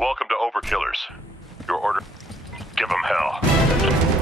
Welcome to Overkillers. Your order. Give them hell.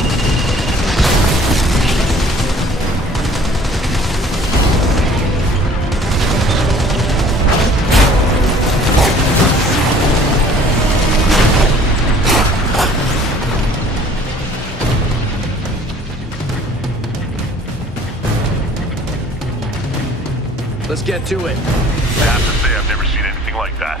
Let's get to it. I have to say, I've never seen anything like that.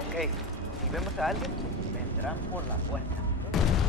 Ok, si vemos a alguien, vendrán por la puerta.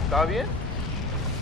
¿Está bien?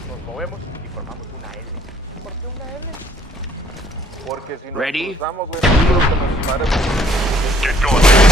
Nos movemos y formamos una L. ¿Por qué una L? Porque si nos Ready? cruzamos, güey, seguro que nos. Get going.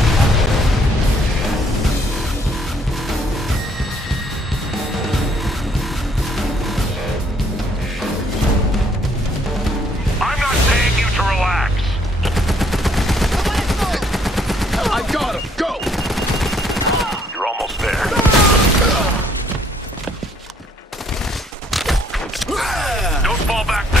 Don't fall back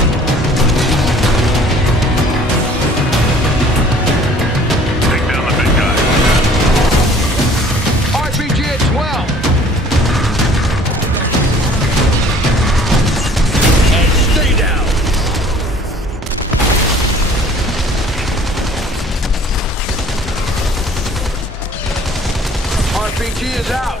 RPG is out.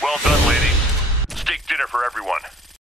Well done. Steak dinner for everyone.